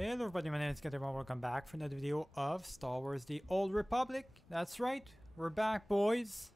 Hello everybody, my name is Katerman. Welcome back for another video of Star Wars The Old Republic. That's right, we're back boys.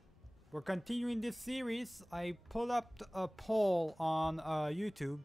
We're continuing this series. I pulled up a poll on uh, YouTube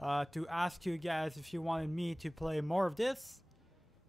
uh, to ask you guys if you wanted me to play more of this.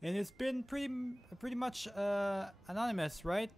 And it's been pretty pretty much uh, anonymous, right?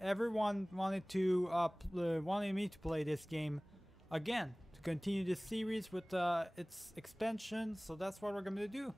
Everyone wanted to uh, uh, wanted me to play this game again to continue this series with uh, its expansion. So that's what we're going to do.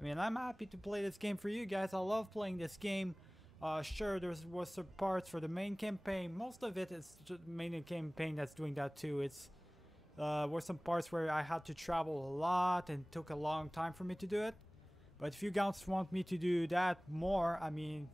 I mean, I'm happy to play this game for you guys. I love playing this game. Uh, sure, there was some parts for the main campaign. Most of it is the main campaign that's doing that too. It's uh, were some parts where I had to travel a lot and took a long time for me to do it. But if you guys want me to do that more, I mean,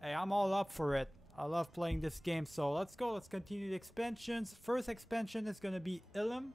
hey, I'm all up for it. I love playing this game. So let's go. Let's continue the expansions. First expansion is going to be Ilum.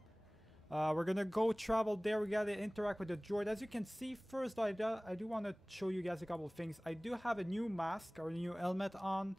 Uh, we're gonna go travel there. We gotta interact with the droid. As you can see, first I do, I do want to show you guys a couple of things. I do have a new mask or a new helmet on.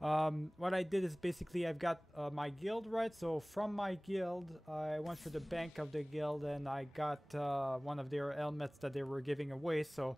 Um, what I did is basically I've got uh, my guild right. So from my guild, I went to the bank of the guild and I got uh, one of their helmets that they were giving away. So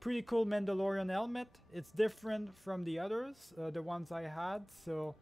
pretty cool Mandalorian helmet. It's different from the others, uh, the ones I had. So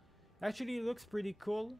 actually looks pretty cool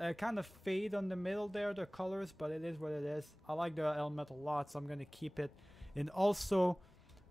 uh, kind of fade on the middle there, the colors, but it is what it is. I like the helmet a lot, so I'm going to keep it. And also,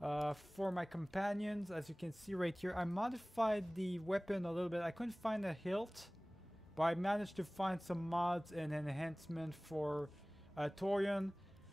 uh, for my companions, as you can see right here, I modified the weapon a little bit. I couldn't find a hilt, but I managed to find some mods and enhancement for uh, Torian.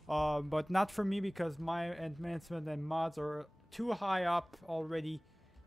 Uh, but not for me because my enhancement and mods are too high up already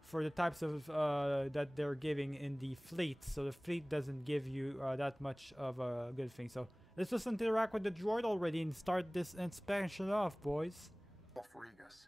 for the types of uh, that they're giving in the fleet. So the fleet doesn't give you uh, that much of a good thing. So let's just interact with the droid already and start this inspection off, boys. Moff Regus.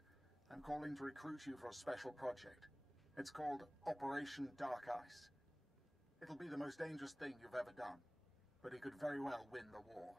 I'm calling to recruit you for a special project. It's called Operation Dark Ice. It'll be the most dangerous thing you've ever done, but it could very well win the war.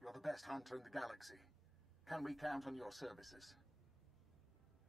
You're the best hunter in the galaxy. Can we count on your services?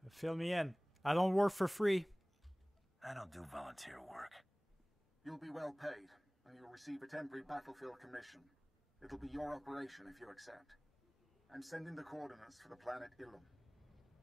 Fill me in. I don't work for free. I don't do volunteer work. You'll be well paid, and you'll receive a temporary battlefield commission. It'll be your operation if you accept. I'm sending the coordinates for the planet Ilum.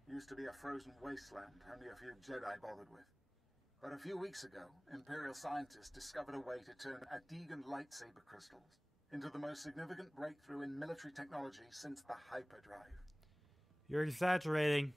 Used to be a frozen wasteland only a few Jedi bothered with. But a few weeks ago, Imperial scientists discovered a way to turn Adegan lightsaber crystals into the most significant breakthrough in military technology since the hyperdrive. You're exaggerating.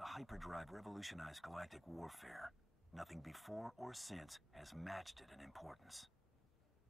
The hyperdrive revolutionized galactic warfare. Nothing before or since has matched it in importance.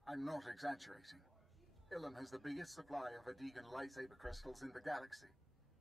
I'm not exaggerating. Ilum has the biggest supply of Adegan lightsaber crystals in the galaxy,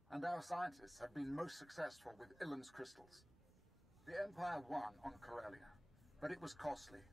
and our scientists have been most successful with Ilum's crystals. The Empire won on Corellia, but it was costly.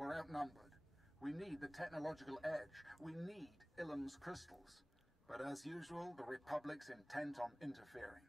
We're outnumbered. We need the technological edge. We need Ilum's crystals. But as usual, the Republic's intent on interfering.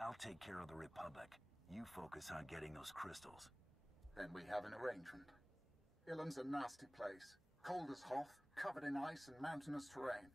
I'll take care of the Republic. You focus on getting those crystals. Then we have an arrangement. Ilum's a nasty place. Cold as Hoth, covered in ice and mountainous terrain.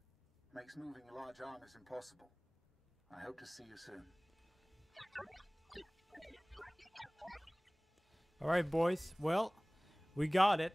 Makes moving large armies impossible. I hope to see you soon. Alright boys, well, we got it.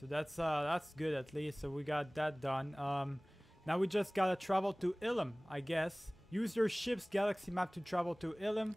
So that's uh, that's good at least, so we got that done. Um, now we just gotta travel to Ilum, I guess. Use your ship's galaxy map to travel to Ilum.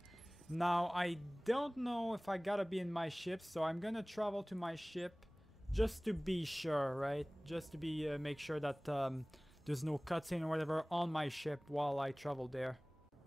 Now, I don't know if I gotta be in my ship, so I'm gonna travel to my ship just to be sure, right? Just to be uh, make sure that um, there's no cutscene or whatever on my ship while I travel there.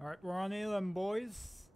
Alright, we're on Ilum, boys.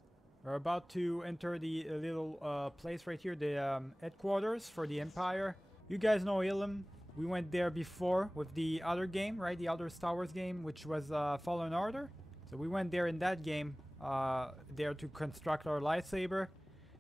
We're about to enter the uh, little uh, place right here, the um, headquarters for the Empire. You guys know Ilum. We went there before with the other game, right? The other Star Wars game, which was uh, Fallen Order. So we went there in that game, uh, there to construct our lightsaber.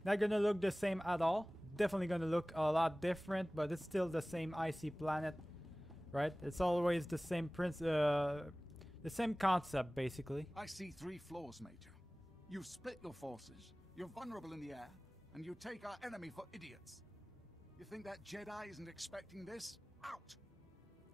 Not gonna look the same at all. Definitely gonna look a lot different, but it's still the same icy planet, right? It's always the same prince, uh, the same concept basically. I see three flaws, Major. You've split your forces, you're vulnerable in the air, and you take our enemy for idiots. You think that Jedi isn't expecting this? Out!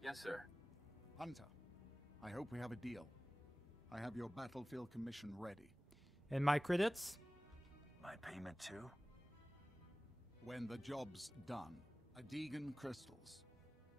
Yes, sir. Hunter, I hope we have a deal. I have your battlefield commission ready. And my credits? My payment too? When the job's done, Adegan crystals.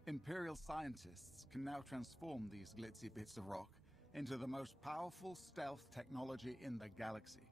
Imperial scientists can now transform these glitzy bits of rock into the most powerful stealth technology in the galaxy.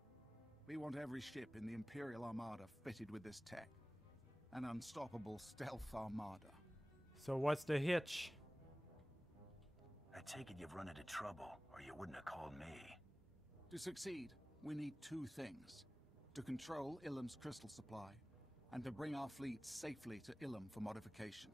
We want every ship in the Imperial Armada fitted with this tech. An unstoppable stealth armada. So what's the hitch? I take it you've run into trouble, or you wouldn't have called me. To succeed, we need two things. To control Ilum's crystal supply, and to bring our fleet safely to Ilum for modification.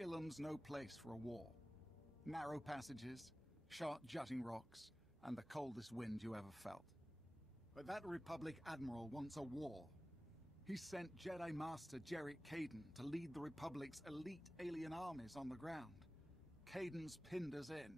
Ilum's no place for a war. Narrow passages, sharp jutting rocks, and the coldest wind you ever felt. But that Republic Admiral wants a war. He sent Jedi Master Jarek Caden to lead the Republic's elite alien armies on the ground. Caden's pinned us in.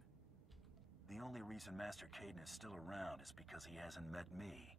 The only reason Master Caden is still around is because he hasn't met me.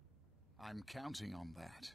I'm counting on that.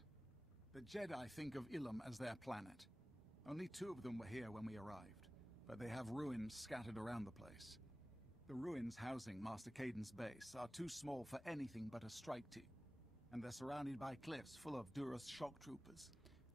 The Jedi think of Ilum as their planet. Only two of them were here when we arrived, but they have ruins scattered around the place. The ruins housing Master Caden's base are too small for anything but a strike team, and they're surrounded by cliffs full of Duros shock troopers.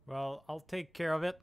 Well, I'll take care of it.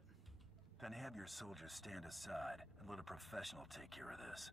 Then have your soldiers stand aside and let a professional take care of this.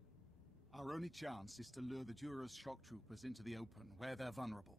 Our only chance is to lure the Duros shock troopers into the open, where they're vulnerable.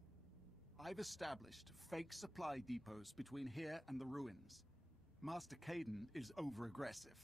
I've established fake supply depots between here and the ruins. Master Caden is over-aggressive.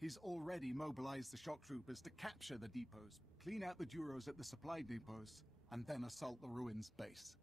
He's already mobilized the shock troopers to capture the depots, clean out the Duros at the supply depots, and then assault the ruins base.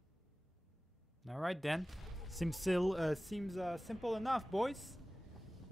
All right then. Seems still uh, seems uh, simple enough, boys.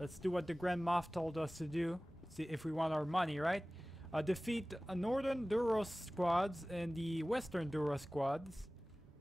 Let's do what the Grand Moff told us to do. See if we want our money, right? Uh, defeat uh, Northern Duros squads and the Western Duros squads.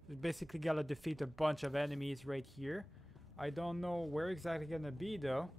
We basically gotta defeat a bunch of enemies right here. I don't know where exactly gonna be though.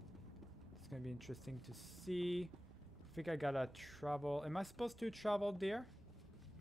It's gonna be interesting to see. I think I gotta travel. Am I supposed to travel there?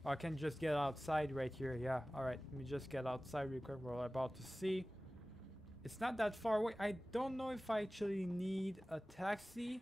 Oh, I can just get outside right here. Yeah, alright. Let me just get outside real quick. We're about to see. It's not that far away. I don't know if I actually need a taxi.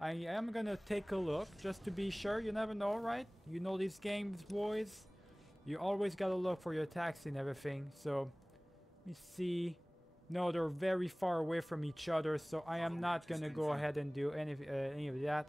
I am gonna take a look just to be sure. You never know, right? You know these games, boys. You always gotta look for your taxi and everything. So, let me see. No, they're very far away from each other, so I am not gonna go ahead and do any, uh, any of that.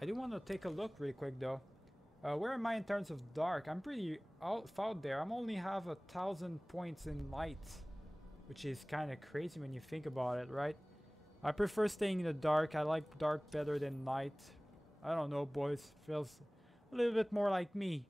I do want to take a look really quick though. Uh, where am I in terms of dark? I'm pretty out, out there. I'm only have a thousand points in light, which is kind of crazy when you think about it, right? I prefer staying in the dark. I like dark better than night. I don't know, boys. Feels a little bit more like me.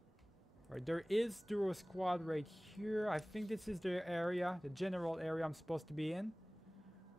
Right, there is Duro Squad right here. I think this is the area, the general area I'm supposed to be in.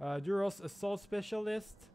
Uh, Duros Assault Specialist.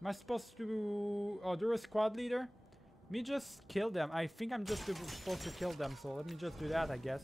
Am I supposed to... Oh, Duro Squad Leader? Me just kill them. I think I'm just supposed to kill them, so let me just do that, I guess.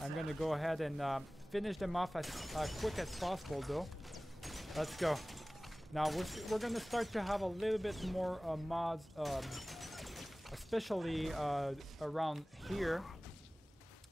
I'm gonna go ahead and um, finish them off as uh, quick as possible, though. Let's go. Now, we're, we're gonna start to have a little bit more uh, mods, um, especially uh, around here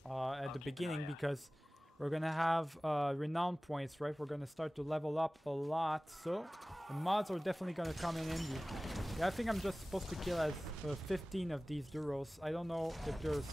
uh, at the beginning, because we're gonna have uh, renown points, right? We're gonna start to level up a lot, so the mods are definitely gonna come in handy. Yeah, I think I'm just supposed to kill as uh, 15 of these Duros. I don't know if there's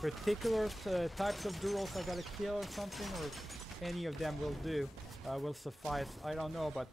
particular uh, types of duels I gotta kill or something, or any of them will do, uh, will suffice. I don't know, but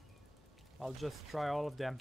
I'll just try all of them.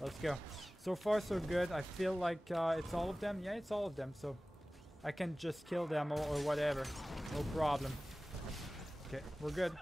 Let's go. So far, so good. I feel like uh, it's all of them. Yeah, it's all of them, so I can just kill them or, or whatever. No problem. Okay, we're good.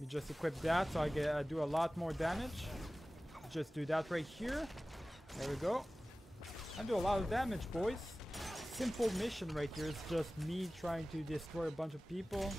We just equip that so I get uh, do a lot more damage. Just do that right here. There we go. I do a lot of damage, boys. Simple mission right here. It's just me trying to destroy a bunch of people.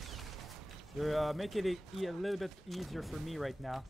They're uh, making it a little bit easier for me right now.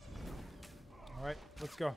Alright, let's go.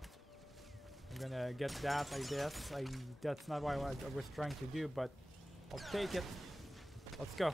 I'm gonna get that, I guess. I, that's not what I was trying to do, but I'll take it. Let's go.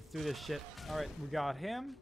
Let's do this shit. Alright, we got him.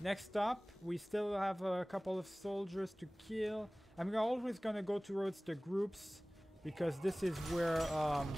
Next up, we still have a couple of soldiers to kill. I'm always gonna go towards the groups because this is where um,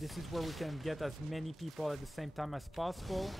this is where we can get as many people at the same time as possible.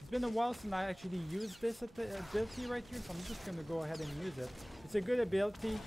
It's been a while since I actually used this ability right here, so I'm just gonna go ahead and use it. It's a good ability,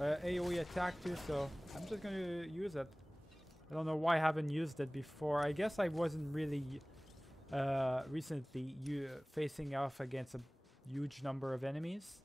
uh, AoE attack too, so I'm just gonna use it. I don't know why I haven't used it before. I guess I wasn't really uh, recently facing off against a huge number of enemies.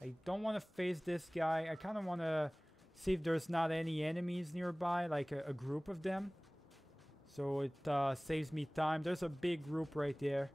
I don't want to face this guy. I kind of want to See if there's not any enemies nearby, like a, a group of them. So it uh, saves me time. There's a big group right there.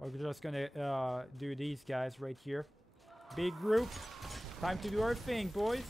We're just gonna uh, do these guys right here. Big group. Time to do our thing, boys.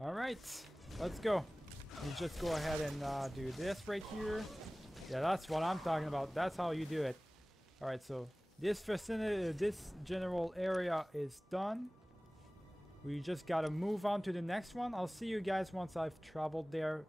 Alright, let's go. You just go ahead and uh, do this right here. Yeah, that's what I'm talking about. That's how you do it. Alright, so this vicinity, this general area is done. We just gotta move on to the next one. I'll see you guys once I've traveled there.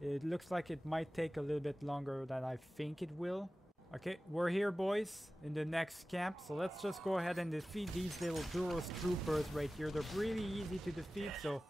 It looks like it might take a little bit longer than I think it will. Okay, we're here, boys, in the next camp. So let's just go ahead and defeat these little Duros troopers right here. They're really easy to defeat, so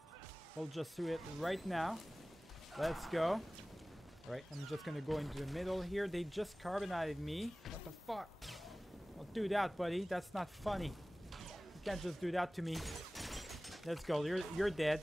we'll just do it right now. Let's go. Alright, I'm just gonna go into the middle here. They just carbonated me. What the fuck? Don't do that, buddy. That's not funny. You can't just do that to me. Let's go. You're, you're dead.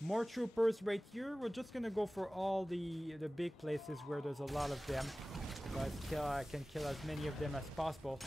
More troopers right here. We're just gonna go for all the the big places where there's a lot of them. I kill, I can kill as many of them as possible.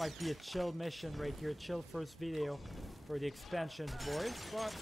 Might be a chill mission right here. Chill first video for the expansions, boys. But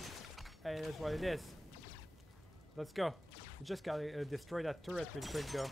hey, that's what it is. Let's go. We just gotta uh, destroy that turret real quick though.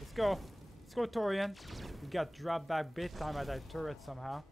Let's go. Let's go, Torian. We got dropped back big time at that turret somehow.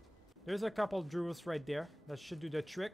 There's a couple Druids right there. That should do the trick.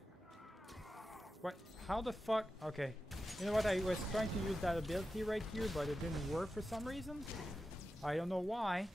What? How the fuck? Okay. You know what? I was trying to use that ability right here, but it didn't work for some reason. I don't know why.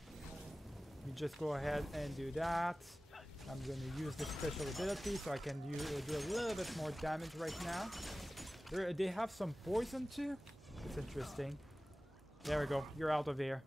You just go ahead and do that. I'm going to use the special ability so I can do, uh, do a little bit more damage right now. There, they have some poison too. It's interesting. There we go. You're out of here.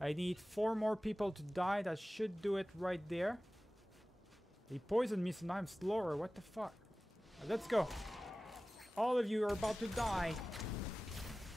I need four more people to die. That should do it right there. He poisoned me so now I'm slower. What the fuck? Let's go. All of you are about to die.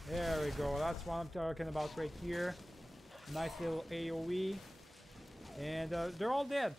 There we go. That's what I'm talking about right here. Nice little AoE. And uh, they're all dead.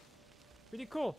Pretty cool.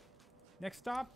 Next stop,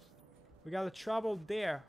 we got a trouble there.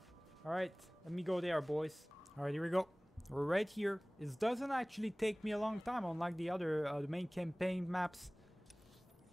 Alright, let me go there, boys. Alright, here we go. We're right here. It doesn't actually take me a long time, unlike the other uh, the main campaign maps.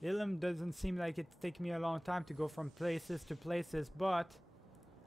Ilum doesn't seem like it take me a long time to go from places to places, but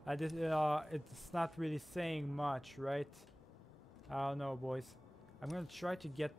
I uh, it's not really saying much, right? I don't know, boys. I'm gonna try to get...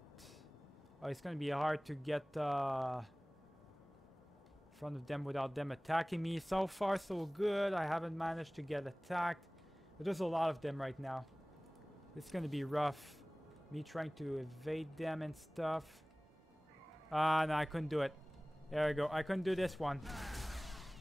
Oh, it's gonna be hard to get uh, in front of them without them attacking me. So far, so good. I haven't managed to get attacked. But there's a lot of them right now. It's gonna be rough. Me trying to evade them and stuff. Ah, no, I couldn't do it. There we go. I couldn't do this one.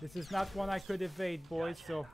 This is not one I could evade, boys, so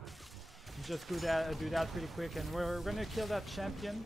just do that, uh, do that pretty quick. And we're, gonna kill that champion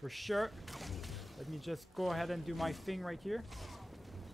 for sure. Let me just go ahead and do my thing right here.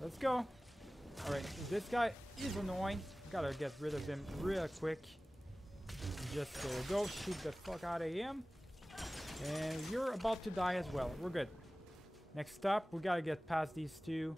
Let's go. Alright, this guy is annoying. Gotta get rid of him real quick. Just uh, go shoot the fuck out of him. And you're about to die as well. We're good. Next up, we gotta get past these two.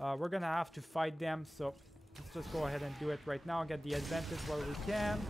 Uh, we're gonna have to fight them, so let's just go ahead and do it right now. Get the advantage while we can.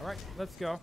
Alright, let's go.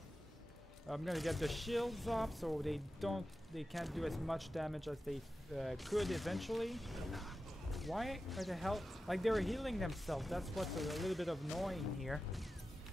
I'm gonna get the shields up so they don't, they can't do as much damage as they uh, could eventually. Why are the hell, like they're healing themselves. That's what's a, little bit annoying here.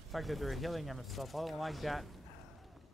The fact that they're healing themselves. I don't like that.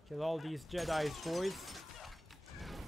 Kill all these Jedi's boys.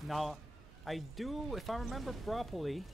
Now, I do, if I remember properly,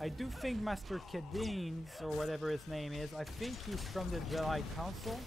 I do think Master Cadines, or whatever his name is, I think he's from the Jedi Council.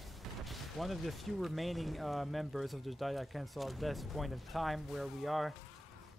One of the few remaining uh, members of the Jedi Council at this point in time where we are.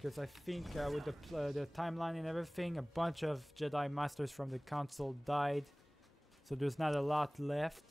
Because I think uh, with the, uh, the timeline and everything, a bunch of Jedi Masters from the Council died. So there's not a lot left.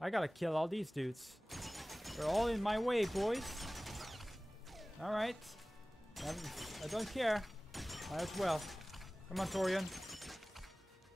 I gotta kill all these dudes. They're all in my way, boys. Alright. I don't care. Might as well. Come on, Torian.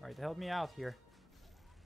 Alright, help me out here.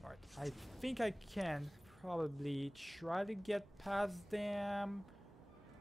Alright, I think I can probably try to get past them.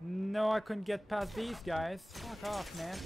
No, I couldn't get past these guys. Fuck off, man.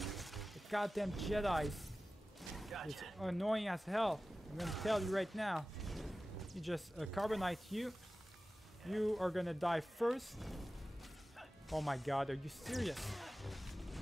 The goddamn Jedi's. It's annoying as hell. I'm gonna tell you right now. You just uh, carbonite you. You are gonna die first. Oh my god, are you serious?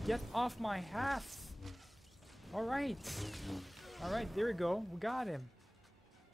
Get off my ass! Alright. Alright, there we go. We got him.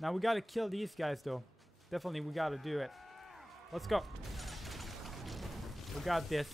Now we gotta kill these guys though. Definitely we gotta do it. Let's go. We got this.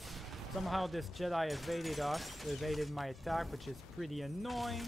Somehow this Jedi evaded us, evaded my attack, which is pretty annoying.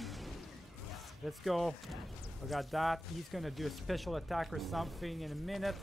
Let's go. I got that. He's gonna do a special attack or something in a minute.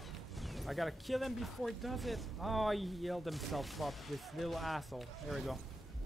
I gotta kill him before he does it. Oh, he healed himself up, this little asshole. There we go.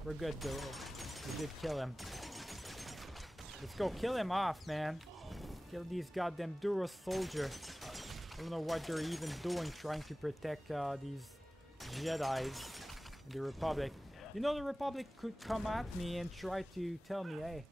We're good though. We did kill him. Let's go kill him off, man. Kill these goddamn Duro soldier. I don't know what they're even doing trying to protect uh, these Jedi's in the Republic. You know the Republic could come at me and try to tell me, hey,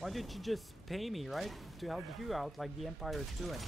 why don't you just pay me, right? To help you out like the Empire is doing.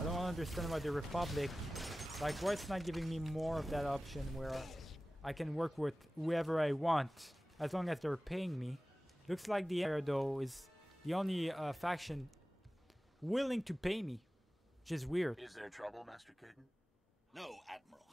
I don't understand why the Republic, like why it's not giving me more of that option where I can work with whoever I want as long as they're paying me. Looks like the Empire though is the only uh, faction willing to pay me, which is weird. Is there trouble, Master Caden? No, Admiral.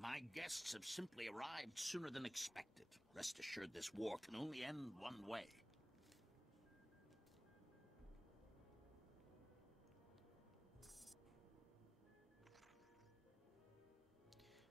My guests have simply arrived sooner than expected. Rest assured this war can only end one way.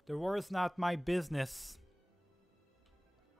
The war is not my business.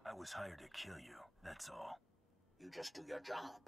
I was hired to kill you, that's all. You just do your job.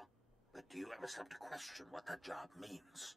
But do you ever stop to question what that job means?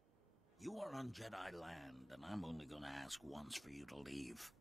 You are on Jedi land, and I'm only gonna ask once for you to leave.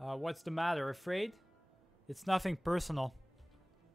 Uh, what's the matter? Afraid? It's nothing personal.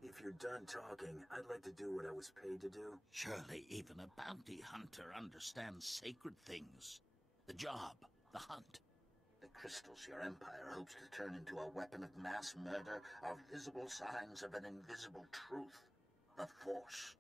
If you're done talking, I'd like to do what I was paid to do. Surely even a bounty hunter understands sacred things. The job, the hunt. The crystals your empire hopes to turn into a weapon of mass murder are visible signs of an invisible truth. The Force.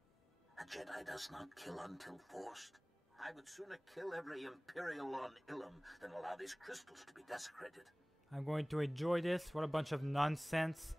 A Jedi does not kill until forced. I would sooner kill every Imperial on Ilum than allow these crystals to be desecrated. I'm going to enjoy this. What a bunch of nonsense.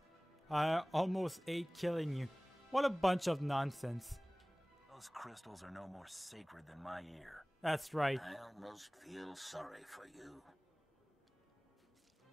I almost ate killing you. What a bunch of nonsense. Those crystals are no more sacred than my ear. That's right. I almost feel sorry for you.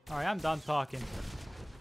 Alright, I'm done talking.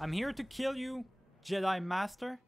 I'm here to kill you, Jedi Master.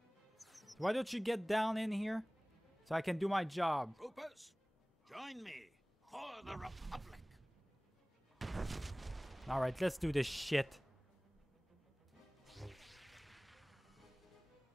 Why don't you get down in here so I can do my job? Troopers, join me for the Republic. Alright, let's do this shit.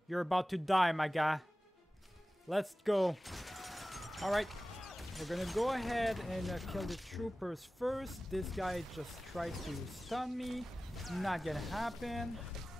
You're about to die, my guy. Let's go. Alright. We're gonna go ahead and uh, kill the troopers first. This guy just tried to stun me. Not gonna happen.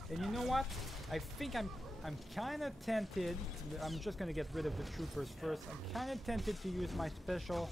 And you know what? I think I'm I'm kind of tempted. I'm just gonna get rid of the troopers first. I'm kind of tempted to use my special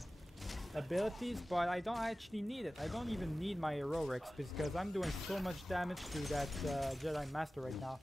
abilities, but I don't actually need it. I don't even need my heroics because I'm doing so much damage to that uh, Jedi Master right now.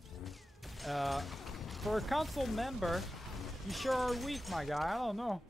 Uh, for a council member, you sure are weak, my guy. I don't know.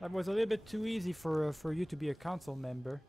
That was a little bit too easy for uh, for you to be a council member.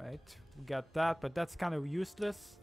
Right, we got that, but that's kind of useless.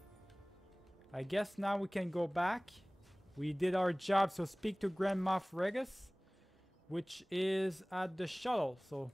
I guess now we can go back. We did our job, so speak to Grand Moff Regus, which is at the shuttle. So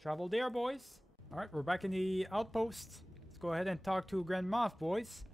travel there, boys. All right, we're back in the outpost. Let's go ahead and talk to Grand Moff, boys.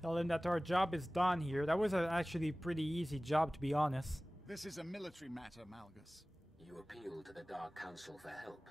Tell him that our job is done here. That was a actually pretty easy job, to be honest. This is a military matter, Malgus. You appealed to the Dark Council for help.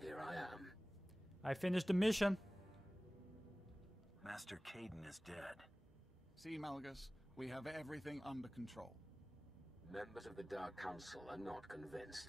Here I am. I finished the mission. Master Caden is dead. See, Malgus, we have everything under control. Members of the Dark Council are not convinced.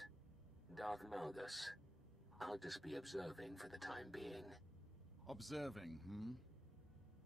Darth Malgus, I'll just be observing for the time being. Observing, hmm?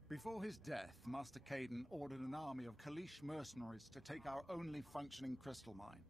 Before his death, Master Caden ordered an army of Kaleesh mercenaries to take our only functioning crystal mine.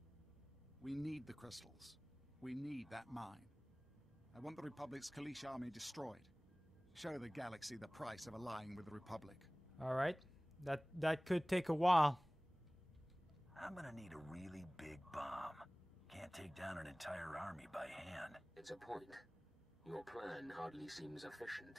We need the crystals. We need that mine. I want the Republic's Kaleesh army destroyed. Show the galaxy the price of allying with the Republic. All right. That that could take a while. I'm gonna need a really big bomb. Can't take down an entire army by hand. It's a point. Your plan hardly seems efficient.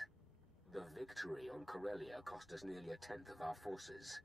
The victory on Corellia cost us nearly a tenth of our forces.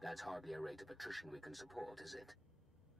That's hardly a rate of attrition we can support, is it?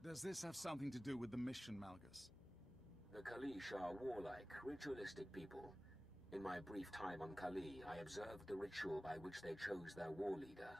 Does this have something to do with the mission, Malgus? The Kaleesh are warlike, ritualistic people. In my brief time on Kalee, I observed the ritual by which they chose their war leader.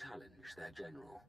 Challenge their general.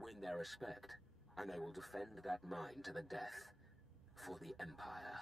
Win their respect, and they will defend that mine to the death. For the Empire.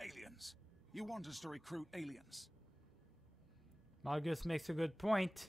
Aliens. You want us to recruit aliens? Malgus makes a good point.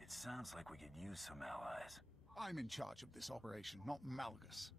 It sounds like we could use some allies. I'm in charge of this operation, not Malgus.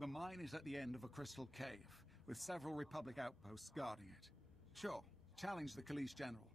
The mine is at the end of a crystal cave, with several Republic outposts guarding it. Sure, challenge the Kaleesh General,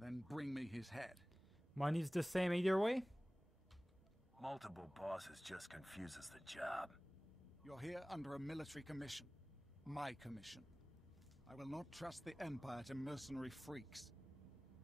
then bring me his head. Money's the same either way. Multiple bosses just confuses the job. You're here under a military commission. My commission. I will not trust the Empire to mercenary freaks.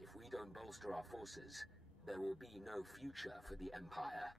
If we don't bolster our forces, there will be no future for the Empire.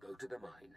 Go to the mine,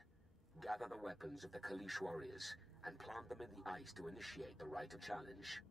gather the weapons of the Kaleesh warriors, and plant them in the ice to initiate the rite of challenge.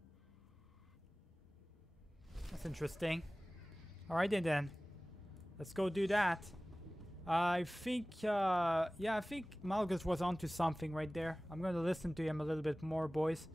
That's interesting. Alright then, then. Let's go do that. I think, uh, yeah, I think Malgus was onto something right there. I'm gonna listen to him a little bit more, boys.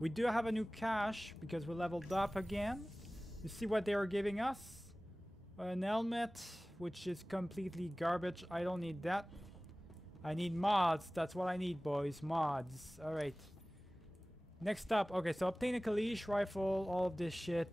We do have a new cache because we leveled up again. You see what they are giving us? An helmet, which is completely garbage. I don't need that. I need mods. That's what I need, boys. Mods. Alright. Next up. Okay, so obtain a Kaleesh rifle, all of this shit.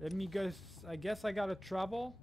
Let me guess. I guess I gotta travel.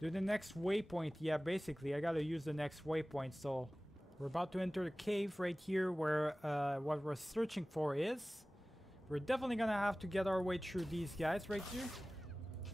Do the next waypoint. Yeah, basically, I gotta use the next waypoint. So, we're about to enter the cave right here where uh, what we're searching for is. We're definitely gonna have to get our way through these guys right here.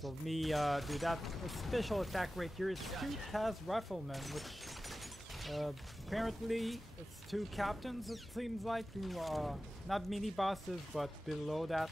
So let me uh, do that. Special attack right here is two Taz Riflemen, which uh, apparently it's two captains it seems like. Who, uh, not mini bosses, but below that.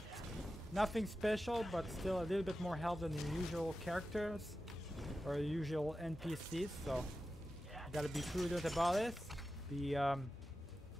Nothing special, but still a little bit more health than the usual characters or usual NPCs. So gotta be prudent about this. Be um,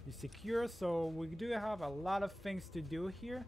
be secure. So we do have a lot of things to do here.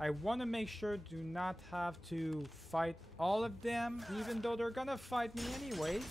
I want to make sure do not have to fight all of them, even though they're gonna fight me anyways.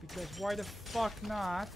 Because why the fuck not?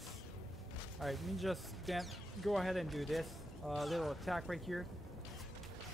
Alright, let me just then go ahead and do this. Uh, little attack right here.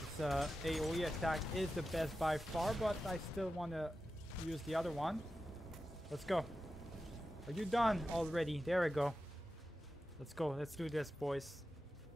This uh, AoE attack is the best by far, but I still want to use the other one. Let's go. Are you done already? There we go. Let's go. Let's do this, boys.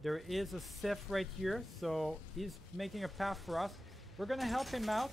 There is a Sith right here, so he's making a path for us. We're gonna help him out.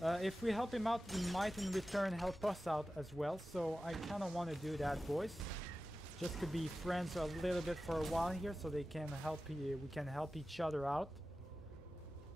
Uh, if we help him out, he might in return help us out as well. So I kind of want to do that, boys. Just to be friends a little bit for a while here, so they can help. we can help each other out.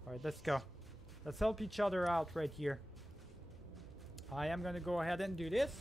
All right, let's go. Let's help each other out right here. I am gonna go ahead and do this.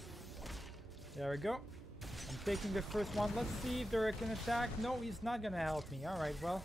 There we go. I'm taking the first one. Let's see if Derek can attack. No, he's not gonna help me. Alright, well.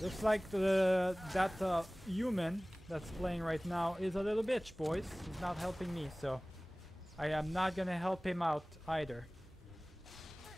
Looks like the that uh, human that's playing right now is a little bitch, boys. He's not helping me, so I am not gonna help him out either.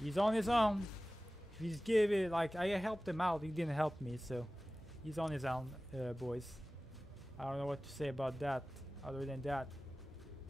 He's on his own. He's giving like I helped him out. He didn't help me, so he's on his own, uh, boys. I don't know what to say about that. Other than that,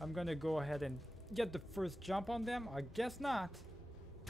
I'm gonna go ahead and get the first jump on them? I guess not.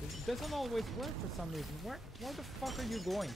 It doesn't always work for some reason. Where, where the fuck are you going?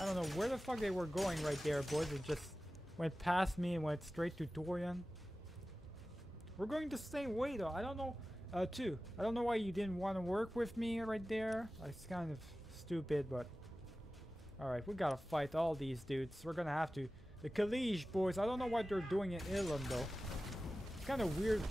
I don't know where the fuck they were going right there, boys. It just went past me and went straight to Torian. We're going the same way though. I don't know. Uh, too. I don't know why you didn't want to work with me right there. It's kind of stupid, but... Alright, we gotta fight all these dudes. We're gonna have to. The Kaleesh boys, I don't know what they're doing in Ilum though. Kind of weird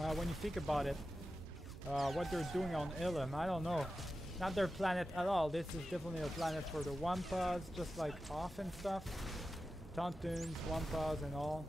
uh, when you think about it. Uh, what they're doing on Ilum, I don't know. Not their planet at all. This is definitely a planet for the Wampas, just like off and stuff. Tauntauns, Wampas and all.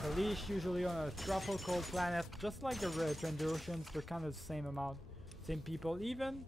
Kaleesh usually on a tropical planet, just like the Red Trandoshans, they're kind of the same amount, same people. Even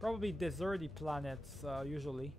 probably deserty planets uh, usually.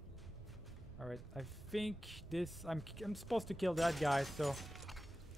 Alright, I think this, I'm, I'm supposed to kill that guy, so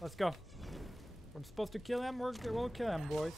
let's go. I'm supposed to kill him, we're, we'll kill him, boys.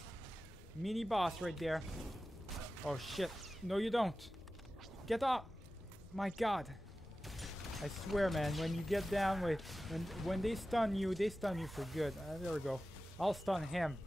Mini boss right there. Oh shit. No you don't. Get up! My god. I swear man, when you get down with when when they stun you, they stun you for good. Uh, there we go. I'll stun him.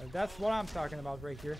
Uh, that's what I'm talking about right here.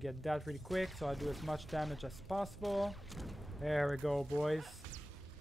Get that really quick so I do as much damage as possible. There we go, boys.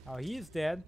Oh, he's dead.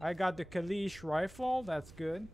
I got the Kaleesh rifle. That's good.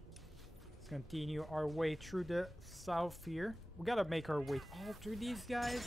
Let's continue our way through the south here. We gotta make our way all through these guys.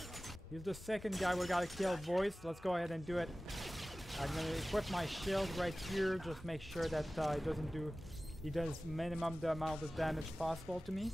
Here's the second guy we gotta kill, boys. Let's go ahead and do it. I'm gonna equip my shield right here. Just make sure that uh, it doesn't do he does minimum the amount of damage possible to me.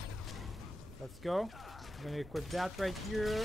Let's go. I'm gonna equip that right here.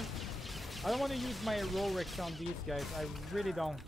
I don't want to use my heroics on these guys. I really don't.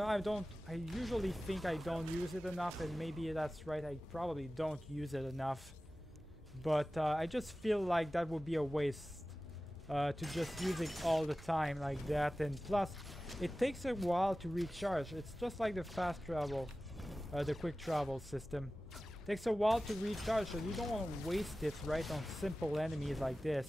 I don't. I usually think I don't use it enough, and maybe that's right. I probably don't use it enough. But uh, I just feel like that would be a waste uh, to just use it all the time like that. And plus, it takes a while to recharge. It's just like the fast travel, uh, the quick travel system. Takes a while to recharge, so you don't want to waste it right on simple enemies like this.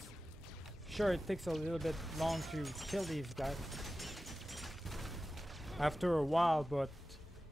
Sure, it takes a little bit long to kill these guys after a while, but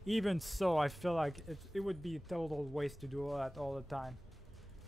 even so, I feel like it, it would be a total waste to do that all the time.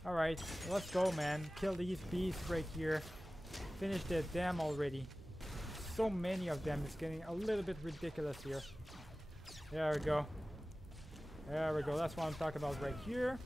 Alright, let's go, man. Kill these beasts right here. Finish the dam already. So many of them. It's getting a little bit ridiculous here. There we go. There we go. That's what I'm talking about right here.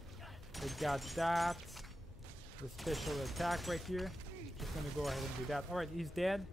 We got that. The special attack right here. Just gonna go ahead and do that. Alright, he's dead.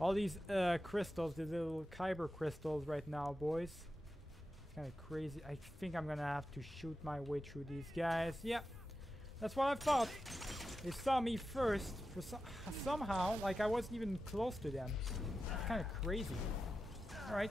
All these uh, crystals, these little kyber crystals right now, boys. It's kind of crazy. I think I'm gonna have to shoot my way through these guys. Yeah, that's what I thought. They saw me first for so somehow, like I wasn't even close to them. It's kind of crazy. All right,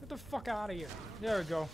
get the fuck out of here. There we go.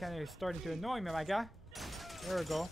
Kind of starting to annoy me, my guy. There we go.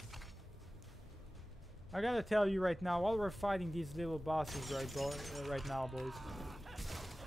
I gotta tell you right now, while we're fighting these little bosses right, uh, right now, boys,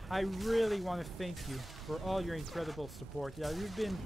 I really want to thank you for all your incredible support. Yeah, you've been,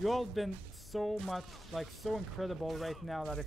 you all been so much, like so incredible right now that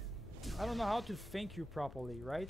I don't know how to thank you properly, right?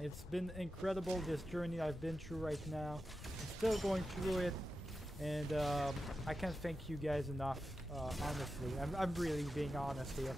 It's been incredible this journey I've been through right now. I'm still going through it, and um, I can't thank you guys enough. Uh, honestly, I'm, I'm really being honest here.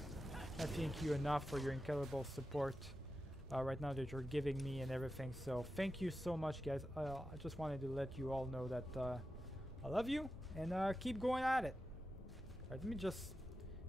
I thank you enough for your incredible support uh, right now that you're giving me and everything. So thank you so much, guys. Uh, I just wanted to let you all know that uh, I love you and uh, keep going at it. Right, let me just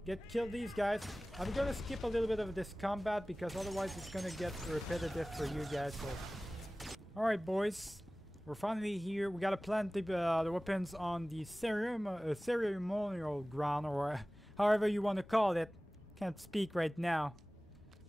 get kill these guys. I'm gonna skip a little bit of this combat because otherwise it's gonna get repetitive for you guys. So, all right, boys. We're finally here. We gotta plant the, uh, the weapons on the ceremonial, uh, ceremonial ground, or however you want to call it. Can't speak right now.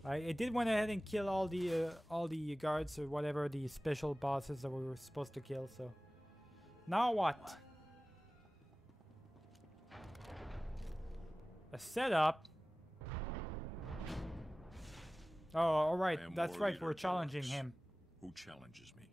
I, I did went ahead and kill all the uh, all the guards or whatever the special bosses that we were supposed to kill. So now what? A setup. Oh, all right. That's right. We're challenging him. Who challenges me?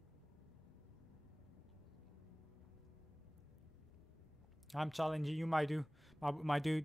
I'm challenging you, my dude. My, my dude.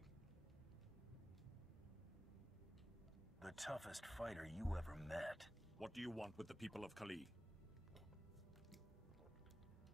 The toughest fighter you ever met. What do you want with the people of Kalee?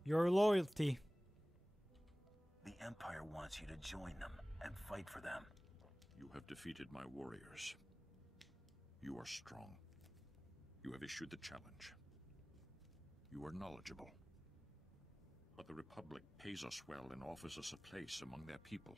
Your loyalty. The Empire wants you to join them and fight for them. You have defeated my warriors. You are strong. You have issued the challenge. You are knowledgeable. But the Republic pays us well and offers us a place among their people.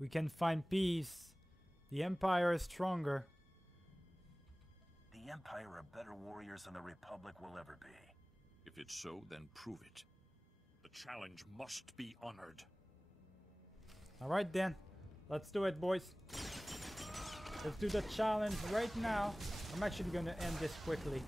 We can find peace. The Empire is stronger. The Empire are better warriors than the Republic will ever be. If it's so, then prove it. The challenge must be honored. Alright then. Let's do it, boys. Let's do the challenge right now. I'm actually going to end this quickly.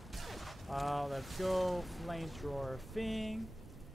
Uh, let's go. Flamethrower thing.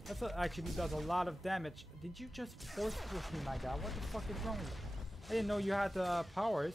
That actually does a lot of damage. Did you just force push me, my god? What the fuck is wrong with you? I didn't know you had uh, powers.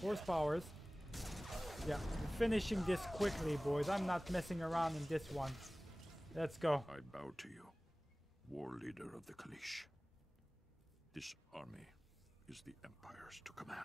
Force powers. Yeah, finishing this quickly, boys. I'm not messing around in this one. Let's go. I bow to you, war leader of the Kaleesh. This army is the Empire's to command.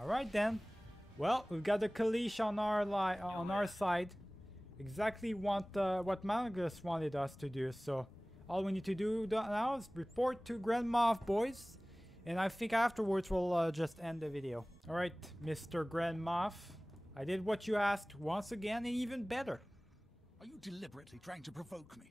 Alright then. Well, we've got the Kaleesh on our li on our side. Exactly what uh, what Malgus wanted us to do. So all we need to do now is report to Grand Moff, boys. And I think afterwards we'll uh, just end the video. Alright, Mr. Grand Moff. I did what you asked once again and even better. Are you deliberately trying to provoke me?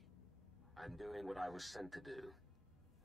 I'm doing what I was sent to do.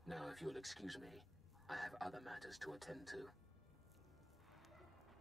Now, if you'll excuse me, I have other matters to attend to.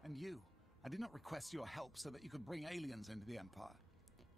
And you? I did not request your help so that you could bring aliens into the Empire.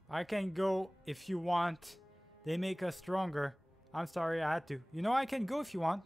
I can go if you want. They make us stronger. I'm sorry I had to. You know I can go if you want.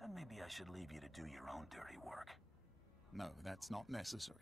Then maybe I should leave you to do your own dirty work. No, that's not necessary.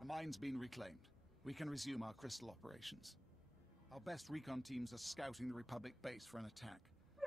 The mine's been reclaimed. We can resume our crystal operations. Our best recon teams are scouting the Republic base for an attack.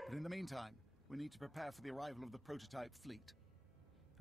But in the meantime, we need to prepare for the arrival of the prototype fleet.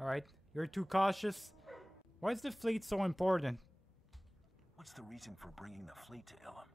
Alright, you're too cautious. Why is the fleet so important? What's the reason for bringing the fleet to Ilum?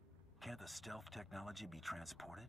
Can't the stealth technology be transported?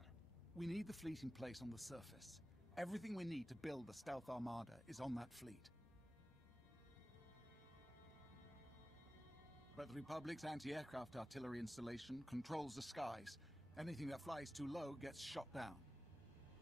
We need the fleet in place on the surface. Everything we need to build the stealth armada is on that fleet. But the Republic's anti-aircraft artillery installation controls the skies. Anything that flies too low gets shot down.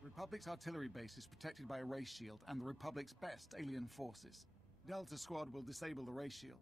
The Republic's artillery base is protected by a ray shield and the Republic's best alien forces. Delta Squad will disable the ray shield,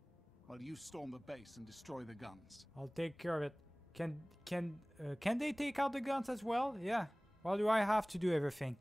while you storm the base and destroy the guns. I'll take care of it. Can can uh, can they take out the guns as well? Yeah. Why do I have to do everything?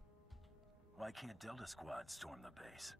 Why can't Delta Squad storm the base?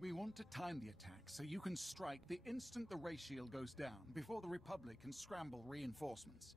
We want to time the attack so you can strike the instant the ray shield goes down, before the Republic can scramble reinforcements.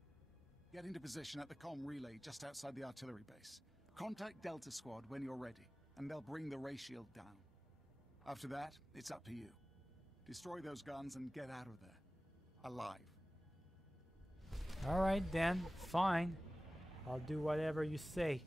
Get into position at the com relay just outside the artillery base. Contact Delta Squad when you're ready, and they'll bring the ray shield down. After that, it's up to you. Destroy those guns and get out of there. Alive. Alright then, fine. I'll do whatever you say.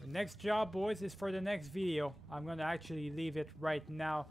The next job, boys, is for the next video. I'm gonna actually leave it right now.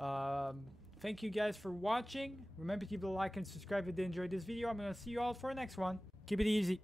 Um, thank you guys for watching. Remember to leave a like and subscribe if you enjoyed this video. I'm gonna see you all for the next one. Keep it easy.